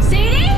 Sadie?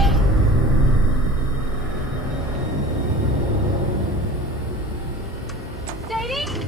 Sadie?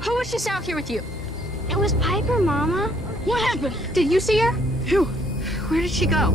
Who was just out here with you? It was Piper, Mama. What happened? Did you see her? Who? Where did she go?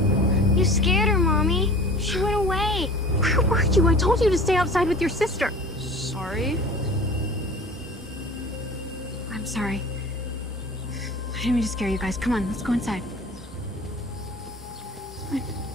You scared her, Mommy. She went away. Where were you? I told you to stay outside with your sister. Sorry. I'm sorry. I didn't mean to scare you guys. Come on, let's go inside. Fine.